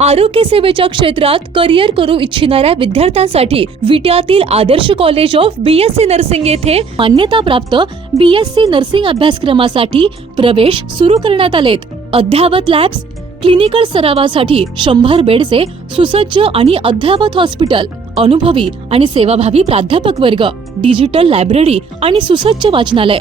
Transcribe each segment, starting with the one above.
आरोग्य सेवेच्या क्षेत्रात करिअर करू इच्छिणाऱ्या विद्यार्थ्यांसाठी विट्यातील Adarsh college of BSc nursing येथे मान्यताप्राप्त बीएससी नर्सिंग अभ्यासक्रमासाठी प्रवेश सुरू करण्यात आलेत. अद्ययावत लॅब्स क्लिनिकल सरावासाठी शंभर बेडचे सुसज्ज आणि अद्ययावत हॉस्पिटल अनुभवी आणि सेवाभावी प्राध्यापक वर्ग डिजिटल लायब्ररी आणि सुसज्ज वाचनालय.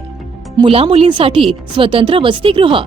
मुला मुलींसाठी स्वतंत्र वसतिगृह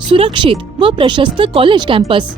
सुरक्षित व प्रशस्त कॉलेज कॅम्पस.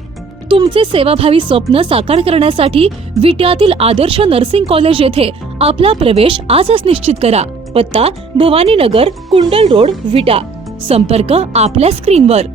तुमचे सेवाभावी स्वप्न साकार करण्यासाठी विट्यातील आदर्श नर्सिंग कॉलेज येथे आपला प्रवेश आजच निश्चित करा. पत्ता भवानीनगर कुंडल रोड विटा. संपर्क आपल्या स्क्रीनवर.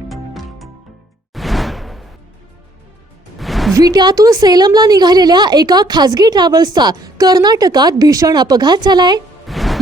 विट्यातून सेलमला निघालेल्या एका खासगी ट्रॅव्हल्सचा कर्नाटकात भीषण अपघात झालाय.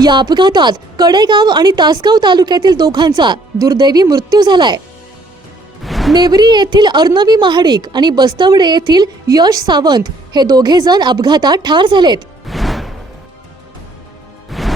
या अपघातात कडेगाव आणि तासगाव तालुक्यातील दोघांचा दुर्दैवी मृत्यू झालाय. नेवरी येथील अर्णवी महाडिक आणि बस्तवडे येथील यश सावंत हे दोघे जण अपघातात ठार झालेत.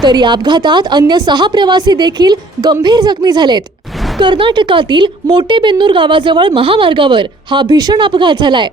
तर या अपघातात अन्य सहा प्रवासी देखील गंभीर जखमी झालेत. कर्नाटकातील मोठे बेन्नूर गावाजवळ महामार्गावर हा भीषण अपघात झालाय.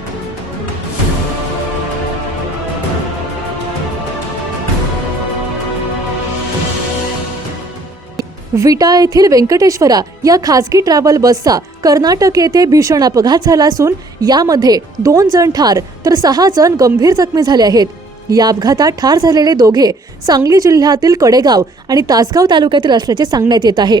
विटा येथील व्यंकटेश्वरा या खासगी ट्रॅव्हल बसचा कर्नाटक येथे भीषण अपघात झाला असून यामध्ये दोन जण ठार तर सहा जण गंभीर जखमी झाले आहेत. या अपघातात ठार झालेले दोघे सांगली जिल्ह्यातील कडेगाव आणि तासगाव तालुक्यातील असल्याचे सांगण्यात येत आहे.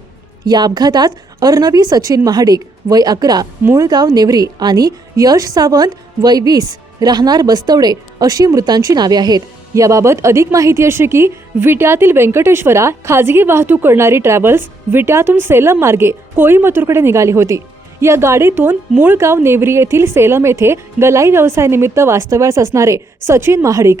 या अपघातात अर्णवी सचिन महाडिक वय अकरा मूळगाव नेवरी आणि यश सावंत वय वीस राहणार बस्तवडे अशी मृतांची नावे आहेत. याबाबत अधिक माहिती अशी की विट्यातील व्यंकटेश्वरा खाजगी वाहतूक करणारी ट्रॅव्हल्स विट्यातून सेलम मार्गे कोईमतूरकडे निघाली होती. या गाडीतून मूळ गाव नेवरी येथील सेलम येथे गलाई व्यवसायानिमित्त वास्तव्यास असणारे सचिन महाडिक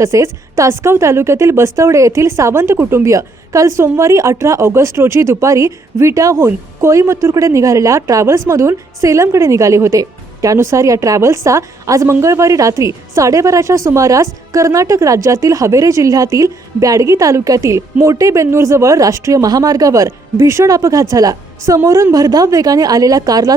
तसेच तासगाव तालुक्यातील बस्तवडे येथील सावंत कुटुंबीय काल सोमवारी अठरा ऑगस्ट रोजी दुपारी विटाहून कोईमतूरकडे निघालेल्या ट्रॅव्हल्समधून सेलमकडे निघाले होते. त्यानुसार या ट्रॅव्हल्सचा आज मंगळवारी रात्री साडेबाराच्या सुमारास कर्नाटक राज्यातील हवेरे जिल्ह्यातील ब्याडगी तालुक्यातील मोठे बेन्नूरजवळ राष्ट्रीय महामार्गावर भीषण अपघात झाला. समोरून भरधाव वेगाने आलेल्या कारला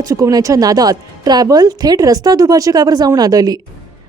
चुकवण्याच्या नादात ट्रॅव्हल थेट रस्ता दुभाजकावर जाऊन आदळली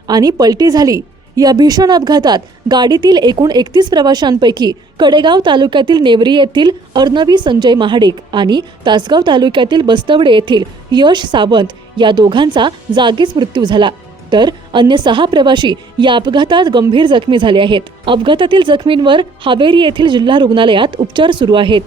आणि पलटी झाली. या भीषण अपघातात गाडीतील एकूण एकतीस प्रवाशांपैकी कडेगाव तालुक्यातील नेवरी येथील अर्णवी संजय महाडिक आणि तासगाव तालुक्यातील बस्तवडे येथील यश सावंत या दोघांचा जागीच मृत्यू झाला. तर अन्य सहा प्रवाशी या अपघातात गंभीर जखमी झाले आहेत. अपघातातील जखमींवर हावेरी येथील जिल्हा रुग्णालयात उपचार सुरू आहेत.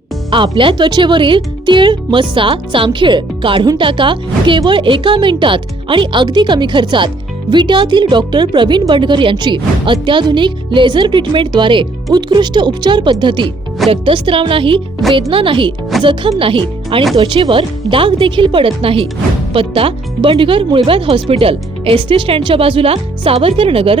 आपल्या त्वचेवरील तीळ मस्सा चामखीळ काढून टाका. केवळ एका मिनिटात आणि अगदी कमी खर्चात विट्यातील डॉक्टर प्रवीण बंडकर यांची अत्याधुनिक लेझर ट्रीटमेंटद्वारे उत्कृष्ट उपचार पद्धती. रक्तस्त्राव नाही वेदना नाही जखम नाही आणि त्वचेवर डाग देखील पडत नाही. पत्ता बंडगर मुळव्याध हॉस्पिटल एस टी स्टँडच्या बाजूला सावरकर नगर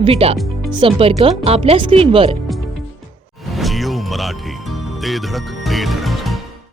विटा. संपर्क आपल्या स्क्रीनवर. जिओ मराठी ते धडक ते धडक.